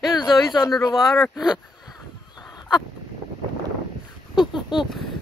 There's ice under the water.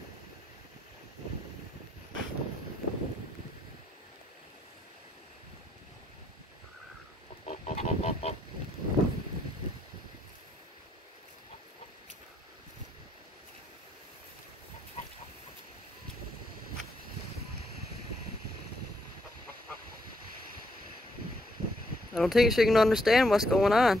I don't think she can understand what's going on.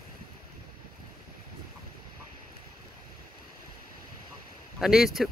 I need two,